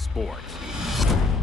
sports.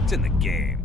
It's in the game.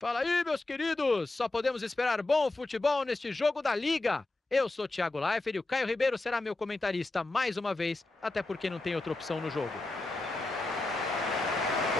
Fala aí, meus queridos! Só podemos esperar bom futebol neste jogo da Liga. Eu sou Thiago Leifert e o Caio Ribeiro será meu comentarista mais uma vez, até porque não tem outra opção no jogo.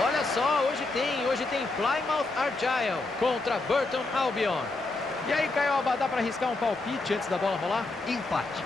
Olha só, hoje tem, hoje tem Plymouth Argyle contra Burton Albion. E aí, Caio Alba, dá para arriscar um palpite antes da bola rolar? Empate.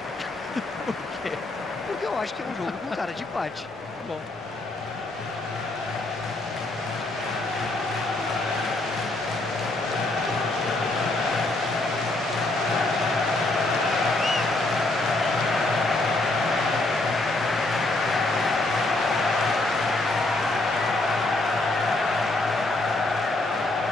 Por quê? Porque eu acho que é um jogo com cara de empate. Tá bom.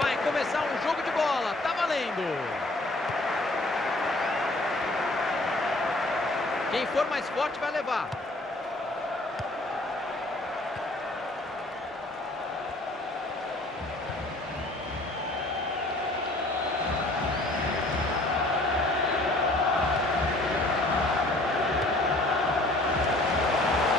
Vai começar um jogo de bola, tá valendo! Quem for mais forte vai levar.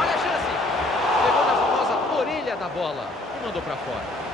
Olha a chance! Pegou na famosa orelha da bola e mandou pra fora.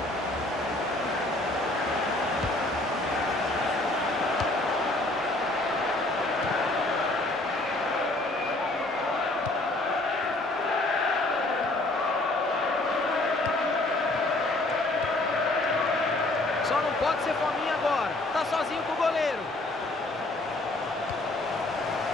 Só não pode ser fominha agora. Tá sozinho com o goleiro.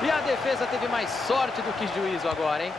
E a defesa teve mais sorte do que juízo agora, hein?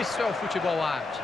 Isso é o futebol arte.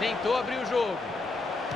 Tentou abrir o jogo.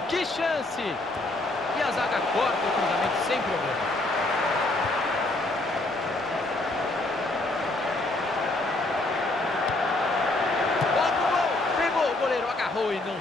Que chance! E a zaga corta o cruzamento sem problema.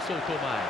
Souto mais.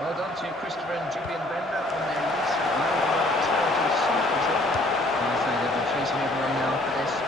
Well done to Christopher and Julian Bender on their release. No, I'm terribly And I say they've been chasing everyone now for this.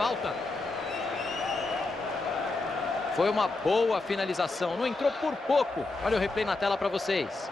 Falta. Foi uma boa finalização, não entrou por pouco. Olha o replay na tela para vocês.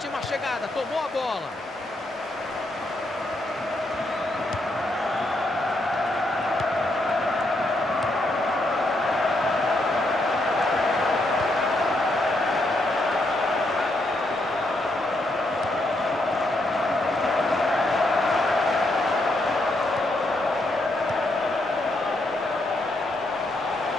Ótima chegada, tomou a bola.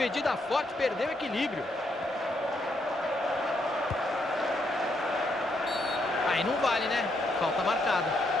Dividida forte, perdeu o equilíbrio. Aí não vale, né? Falta marcada.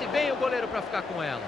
Aparece bem o goleiro para ficar com ela.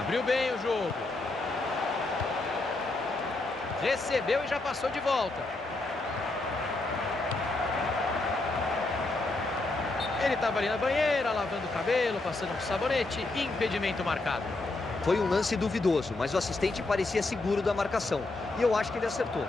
Abriu bem o jogo. Recebeu e já passou de volta. Ele estava ali na banheira, lavando o cabelo, passando um sabonete. Impedimento marcado. Foi um lance duvidoso, mas o assistente parecia seguro da marcação. E eu acho que ele acertou.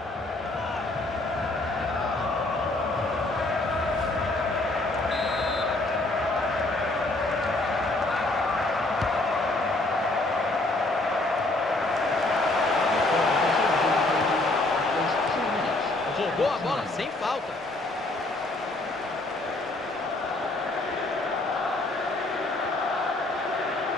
Roubou a bola sem falta.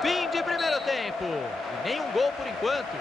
Fim de primeiro tempo. E nem um gol por enquanto.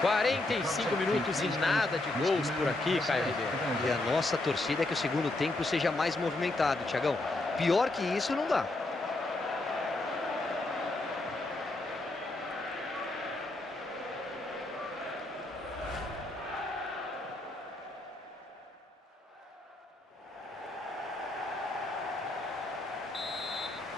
45 minutos e nada de gols por aqui, Caio Ribeiro. E a nossa torcida é que o segundo tempo seja mais movimentado, Tiagão. Pior que isso não dá.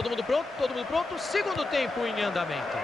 Todo mundo pronto? Todo mundo pronto? Segundo tempo em andamento.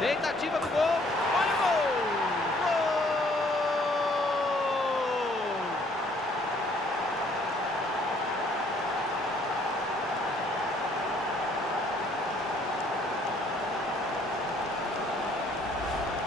Tentativa do gol. Olha o gol! Gol!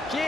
Que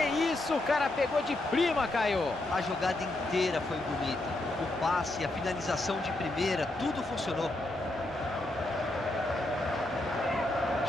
isso, o cara pegou de prima, Caio. A jogada inteira foi bonita. O passe, a finalização de primeira, tudo funcionou.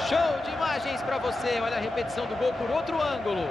Show de imagens para você. Olha a repetição do gol por outro ângulo.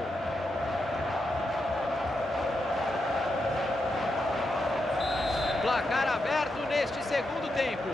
Placar aberto neste segundo tempo.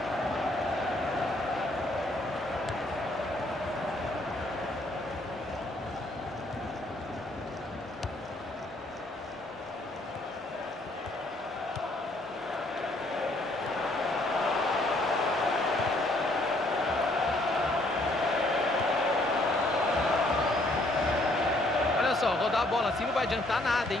Rodar a bola assim não vai adiantar nada, hein?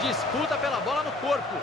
Disputa pela bola no corpo.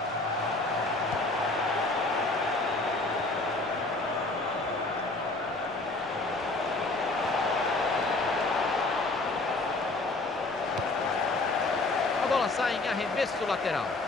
Bola sai em arremesso lateral.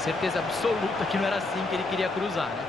Certeza absoluta que não era assim que ele queria cruzar, né?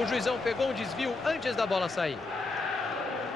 O juizão pegou um desvio antes da bola sair.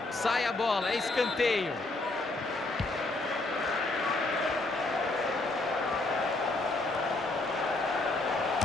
Sai a bola, é escanteio.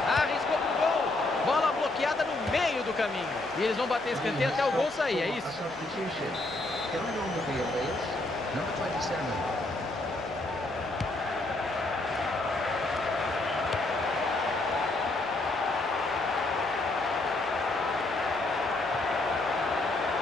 Arriscou pro gol. Bola bloqueada no meio do caminho. E eles vão bater escanteio até o gol sair, é isso?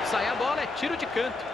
Sai a bola, é tiro de canto.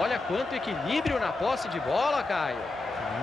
Olha quanto equilíbrio na posse de bola, Caio.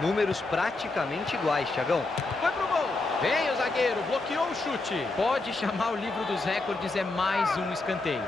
Números praticamente iguais, Thiagão. Foi pro gol. Vem o zagueiro, bloqueou o chute. Pode chamar o livro dos recordes, é mais um escanteio.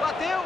Bateu.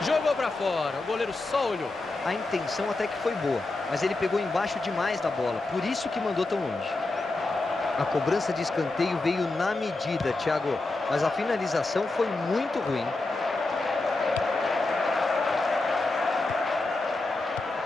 Jogou pra fora. O goleiro só olhou. A intenção até que foi boa, mas ele pegou embaixo demais da bola, por isso que mandou tão longe. A cobrança de escanteio veio na medida, Thiago, mas a finalização foi muito ruim.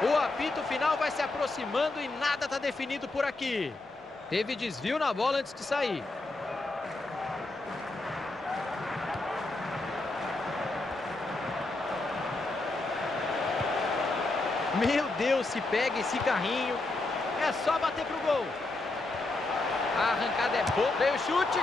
O apito final vai se aproximando e nada está definido por aqui. Teve desvio na bola antes de sair. Meu Deus, se pega esse carrinho. É só bater pro gol. A arrancada é boa. Veio o chute.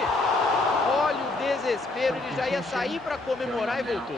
Olha o desespero. Ele já ia sair para comemorar e voltou.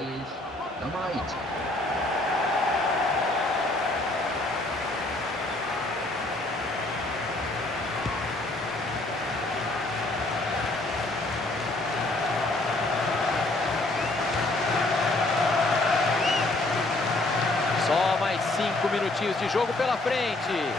Cinco minutinhos de jogo pela frente.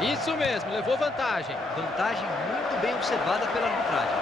Isso mesmo, levou vantagem. Vantagem muito bem observada pela arbitragem.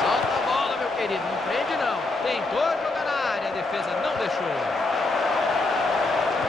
Solta a bola, meu querido. Não prende, não. Tentou jogar na área. A defesa não deixou.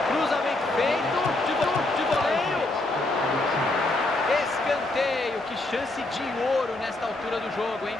Cruzamento feito. Chance de ouro nesta altura do jogo, hein?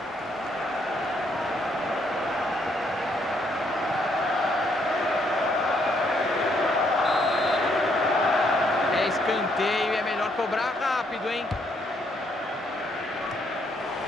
É escanteio e é melhor cobrar rápido, hein?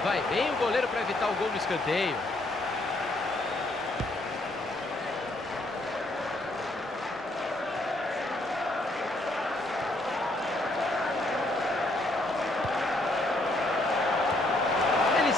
Vai bem o goleiro para evitar o gol no escanteio.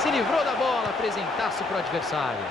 Se livrou da bola, apresentasse para o adversário.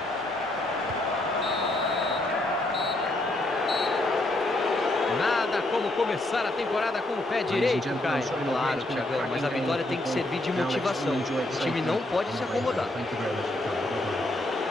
Nada como começar a temporada com o pé direito, Caio. Claro, Thiagão, mas a vitória tem que servir de motivação. O time não pode se acomodar.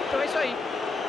Então é isso aí.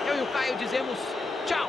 Eu e o Caio dizemos tchau.